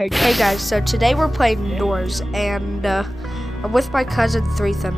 Hey, Hey guys, so today we're playing Doors, and uh, I'm with my cousin Threethan.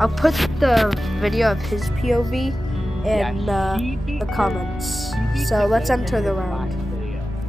I'll put the video of his POV in uh, the comments. So let's enter the round.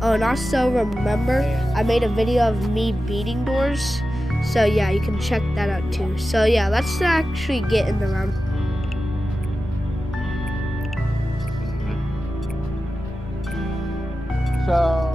Oh, and also remember, I made a video of me beating Doors. So yeah, you can check that out too. So yeah, let's actually get in the round. So,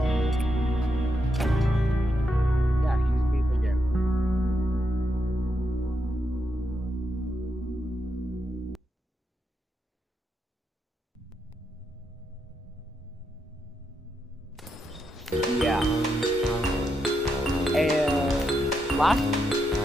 last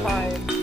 time,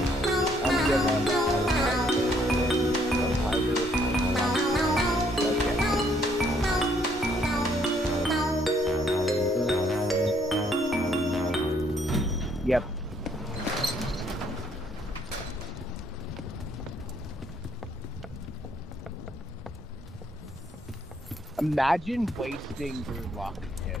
Imagine wasting your luck, kid.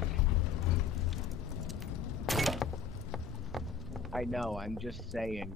I know, I'm just saying.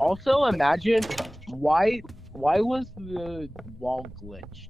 Also, imagine why why was the wall glitched?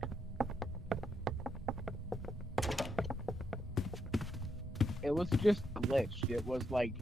It was just glitched. It was like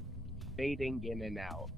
fading in and out.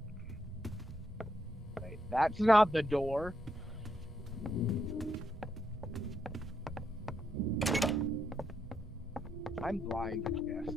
That's not the door. I'm blind, I guess.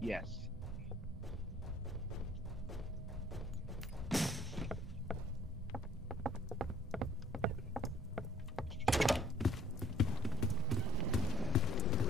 Yes.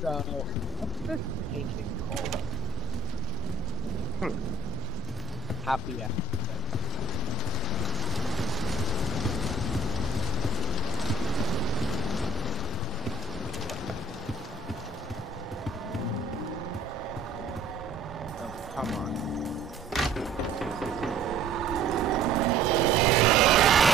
So, what's this? Hmm. Happy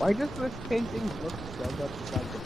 Why does this painting look so much like a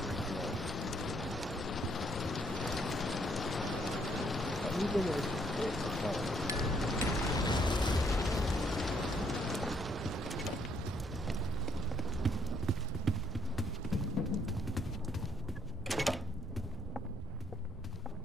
is it's color.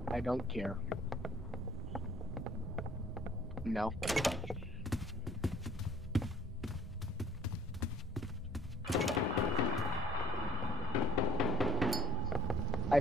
I don't care.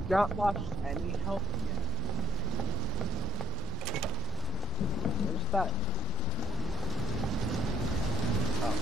Not lost any health yet. Where's that? Oh.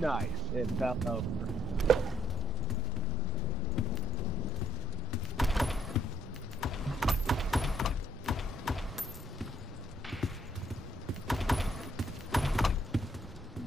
Nice. It fell over.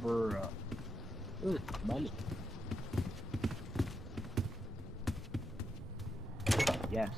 Bruh. Ooh, money. Yes.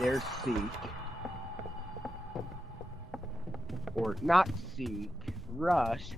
There's Seek. Or not Seek, Rush.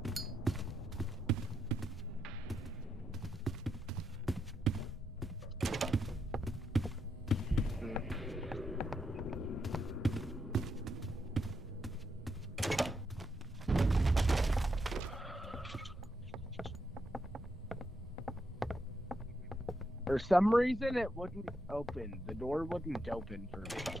For some reason, it wouldn't open. The door wouldn't open for me.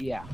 Yeah.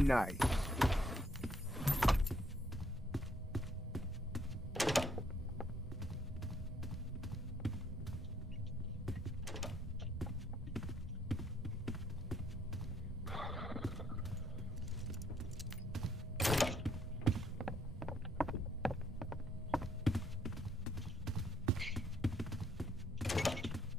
Nice.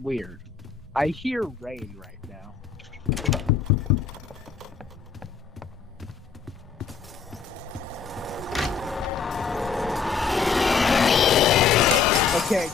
Weird. I hear rain right now. Okay,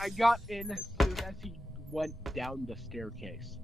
I got in as soon as he went down the staircase.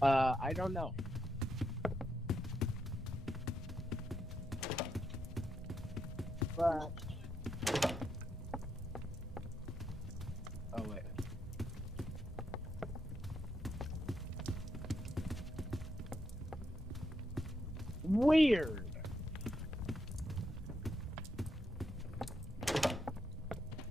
Uh, I don't know. But. Oh, wait. Weird.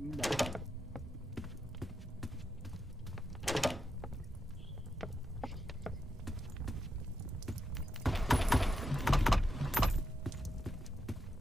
No.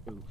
Oof.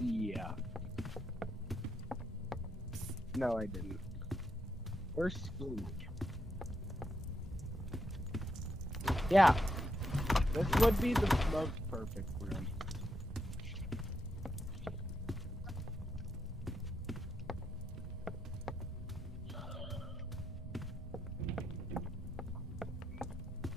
Yeah. No, I didn't. Where's Spoon? Yeah. This would be the most perfect room.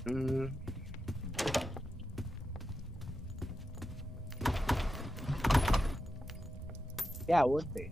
Mm. Yeah, it would be.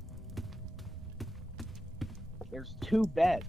There's two beds.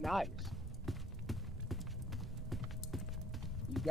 Nice.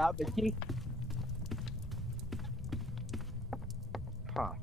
You got the key? Huh.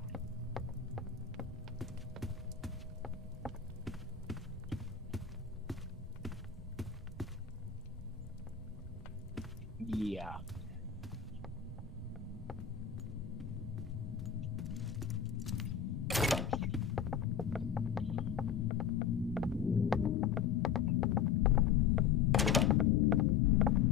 Yeah.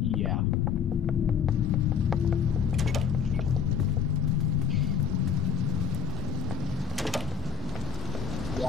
Yeah.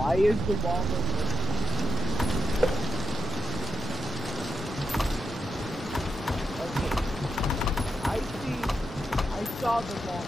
Why is the wall Okay. I see. I saw the wall.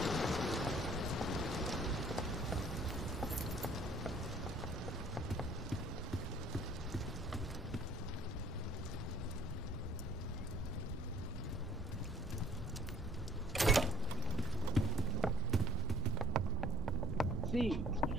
Seek.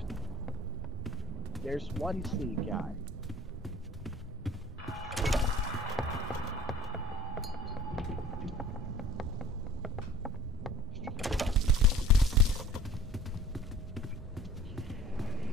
There's one Seek guy.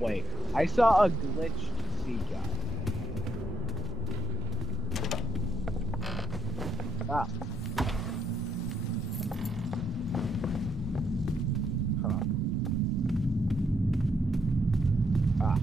Wait, I saw a glitched Seek guy. Ah. Huh. Ah.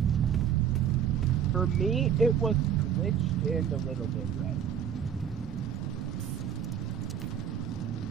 For me, it was glitched in a little bit right?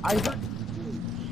I heard glitch.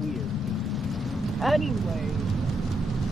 Weird. Anyway,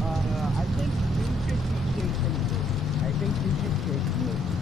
uh, I think you should be chasing me. I think you should chase me.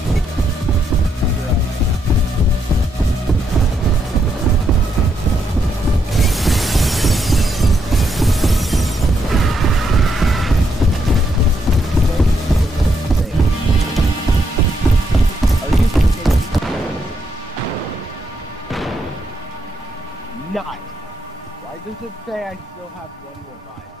Does it say I still have one revive?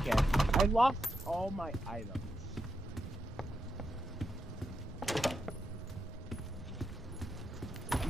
Okay, I lost all my items.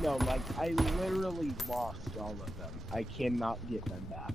No, like, I literally lost all of them. I cannot get them back.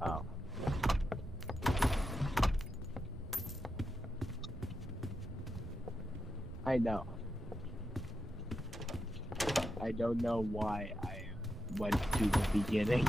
Oh. I know. I don't know why I went to the beginning.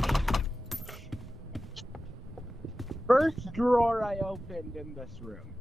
First drawer I opened in this room.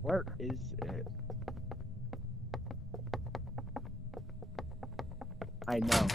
Where is it? I know.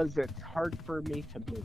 It's cause it's hard for me to move.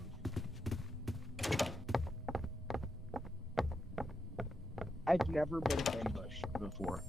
I've never been ambushed before.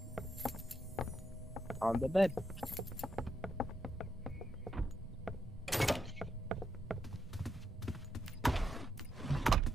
On the bed.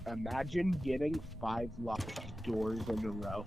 Imagine getting five locked doors in a row.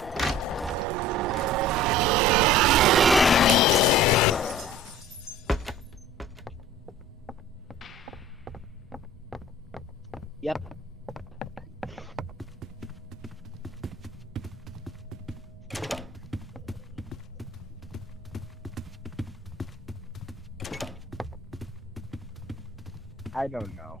I don't know.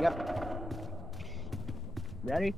Yep. Ready?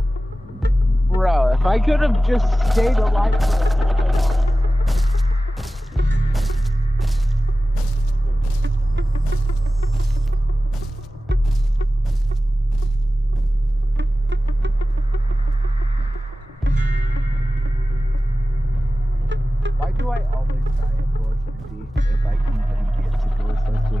Why do I always die at door 50 if I can even get to door 50?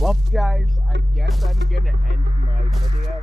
Well, guys, I guess I'm gonna end my video.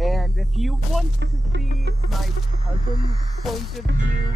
And if you want to see my cousin's point of view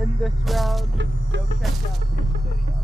in this round, go check out his video.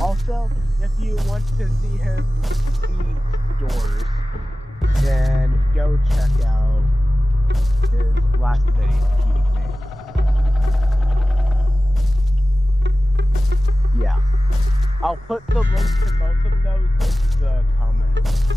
Also, if you want to see him eat doors, then go check out his last video he made. Yeah. I'll put the link to both of those in the comments.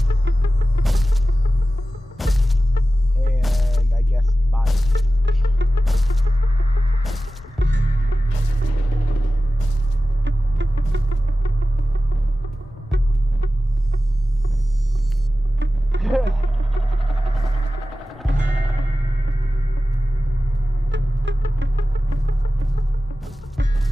And I guess bye.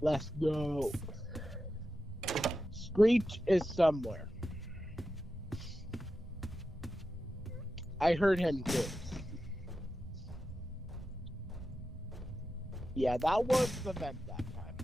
Let's go. Screech is somewhere. I heard him too. Yeah, that was the vent that time.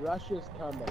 Rush is coming.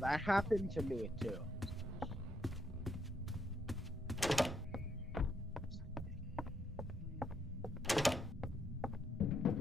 That happened to me too.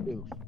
Oof.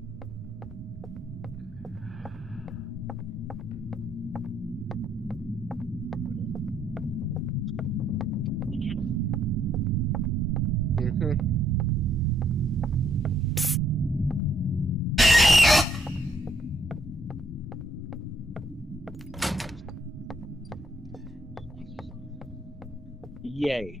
Yay.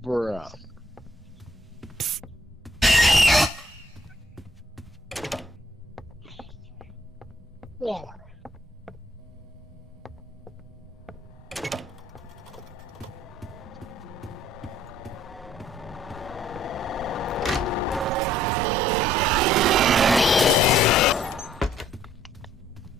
Bruh. Oh.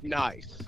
Nice.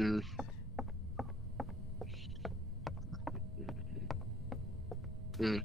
Mm. Mm.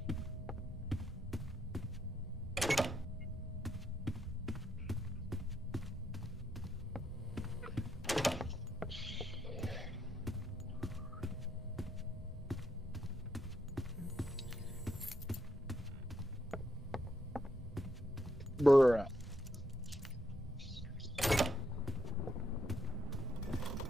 Bruh.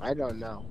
I don't know.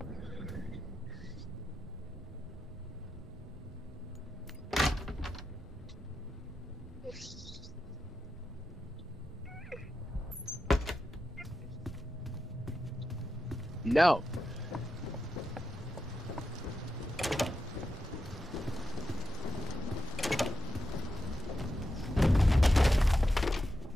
No.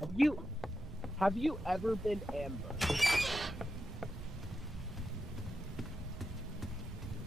Have you have you ever been ambushed?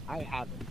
I haven't.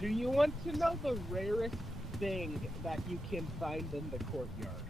Do you want to know the rarest thing that you can find in the courtyard?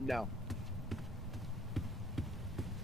No.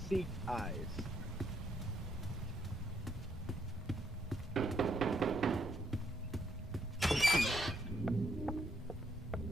Seek eyes.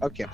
Okay.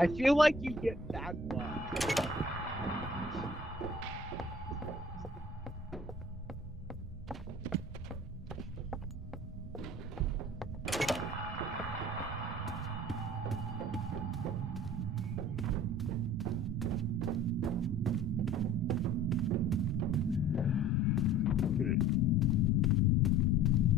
I feel like you get bad luck.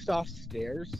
You saw stairs?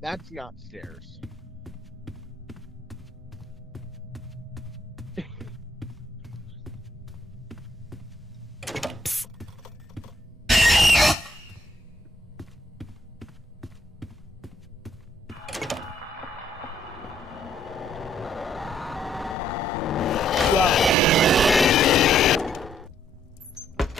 That's not stairs.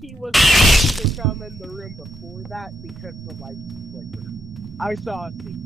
He was supposed to come in the room before that because the lights flickered. I saw a secret.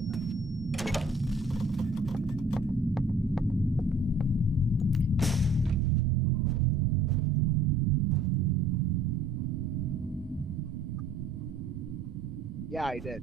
Yeah, I did.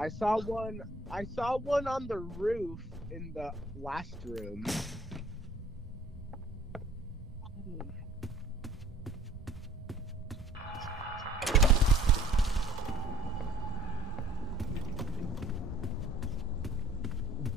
I saw one. I saw one on the roof in the last room.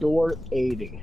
Door 80.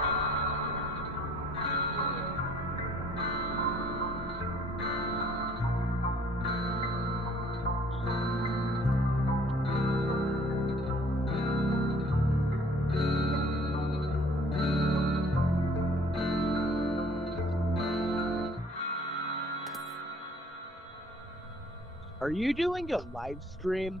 Are you doing a live stream?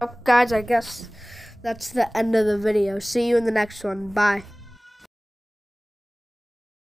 Oh, guys, I guess that's the end of the video. See you in the next one. Bye.